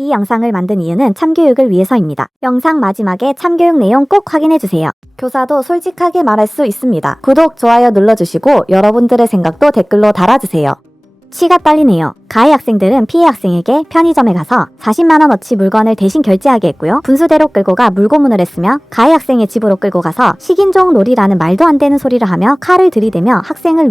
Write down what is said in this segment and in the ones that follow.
이 영상을 만든 이유는 참교육을 위해서입니다. 영상 마지막에 참교육 내용 꼭 확인해주세요. 교사도 솔직하게 말할 수 있습니다. 구독, 좋아요 눌러주시고 여러분들의 생각도 댓글로 달아주세요. 치가 떨리네요. 가해 학생들은 피해 학생에게 편의점에 가서 40만원어치 물건을 대신 결제하게 했고요. 분수대로 끌고 가 물고문을 했으며 가해 학생의 집으로 끌고 가서 식인종 놀이라는 말도 안 되는 소리를 하며 칼을 들이대며 학생을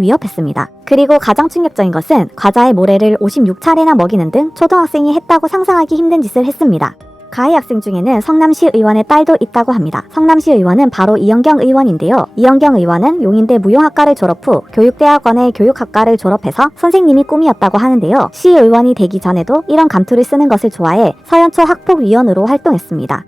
위협했습니다. 그리고 가장 충격적인 것은 과자의 모래를 56차례나 먹이는 등 초등학생이 했다고 상상하기 힘든 짓을 했습니다. 가해 학생 중에는 성남시 의원의 딸도 있다고 합니다. 성남시 의원은 바로 이영경 의원인데요. 이영경 의원은 용인대 무용학과를 졸업 후 교육대학원의 교육학과를 졸업해서 선생님이 꿈이었다고 하는데요. 시 의원이 되기 전에도 이런 감투를 쓰는 것을 좋아해 서현초 학폭위원으로 활동했습니다.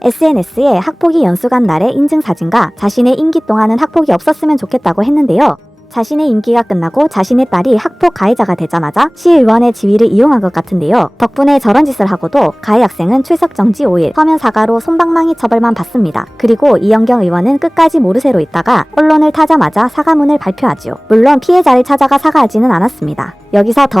SNS에 학폭위 연수간 날의 인증 사진과 자신의 임기 동안은 학폭이 없었으면 좋겠다고 했는데요. 자신의 임기가 끝나고 자신의 딸이 학폭 가해자가 되자마자 시의원의 지위를 이용한 것 같은데요. 덕분에 저런 짓을 하고도 가해 학생은 출석 정지 5일, 서면 사과로 손방망이 처벌만 받습니다. 그리고 이영경 의원은 끝까지 모르쇠로 있다가 언론을 타자마자 사과문을 발표하지요. 물론 피해자를 찾아가 사과하지는 않았습니다. 여기서 더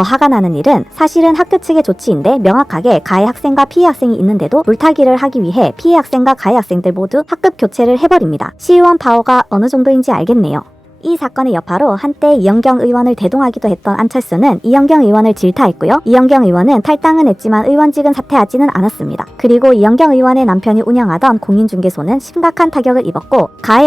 화가 나는 일은 사실은 학교 측의 조치인데 명확하게 가해 학생과 피해 학생이 있는데도 물타기를 하기 위해 피해 학생과 가해 학생들 모두 학급 교체를 해버립니다. 시의원 파워가 어느 정도인지 알겠네요. 이 사건의 여파로 한때 이영경 의원을 대동하기도 했던 안철수는 이영경 의원을 질타했고요. 이영경 의원은 탈당은 했지만 의원직은 사퇴하지는 않았습니다. 그리고 이영경 의원의 남편이 운영하던 공인중개소는 심각한 타격을 입었고 가해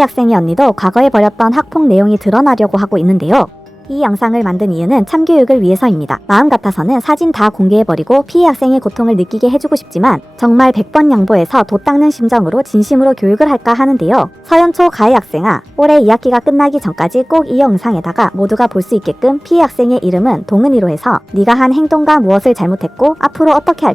학생의 언니도 과거에 벌였던 학폭 내용이 드러나려고 하고 있는데요. 이 영상을 만든 이유는 참교육을 위해서입니다. 마음 같아서는 사진 다 공개해버리고 피해 학생의 고통을 느끼게 해주고 싶지만 정말 100번 양보해서 도 닦는 심정으로 진심으로 교육을 할까 하는데요. 서현초 가해 학생아, 올해 2학기가 끝나기 전까지 꼭 이 영상에다가 모두가 볼 수 있게끔 피해 학생의 이름은 동은이로 해서 네가 한 행동과 무엇을 잘못했고 앞으로 어떻게 할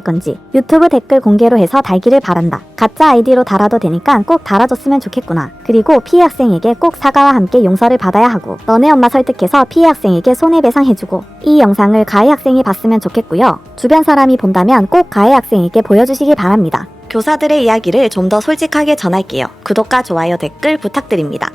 건지 유튜브 댓글 공개로 해서 달기를 바란다. 가짜 아이디로 달아도 되니까 꼭 달아줬으면 좋겠구나. 그리고 피해 학생에게 꼭 사과와 함께 용서를 받아야 하고 너네 엄마 설득해서 학생에게 손해배상해주고 이 영상을 가해 학생이 봤으면 좋겠고요. 주변 사람이 본다면 꼭 가해 학생에게 보여주시기 바랍니다. 교사들의 이야기를 좀 더 솔직하게 전할게요. 구독과 좋아요 댓글 부탁드립니다.